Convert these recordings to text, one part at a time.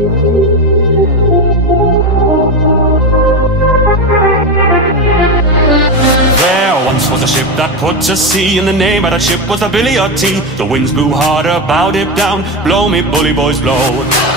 There once was a ship that put to sea, and the name of that ship was the Billy o' Tea. The winds blew harder, bowed it down, blow me bully boys blow.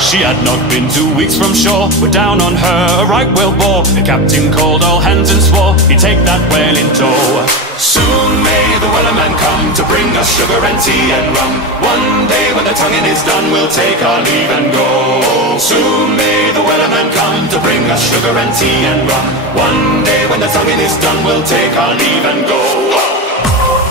She had not been two weeks from shore, but down on her a right whale bore. The captain called all hands and swore he'd take that whale in tow. Soon may the wellerman come to bring us sugar and tea and rum. One day when the tonguing is done, we'll take our leave and go. Soon may the wellerman come to bring us sugar and tea and rum. One day when the tonguing is done, we'll take our leave and go.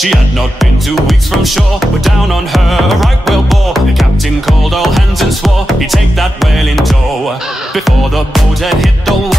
She had not been two weeks from shore, but down on her a right whale bore. The captain called all hands and swore he'd take that whale in tow. Before the boat had hit the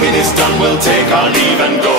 tonguing is done, we'll take our leave and go.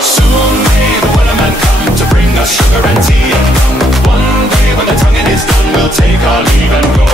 Soon may the wellerman come to bring us sugar and tea and rum. One day when the tonguing is done, we'll take our leave and go.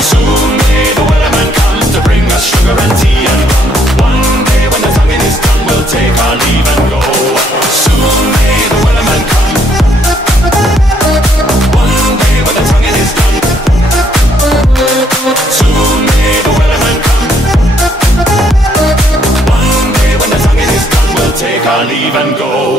Soon may the wellerman come to bring us sugar and tea and rum. One day when the tonguing is done, we'll take our leave and go.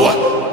what?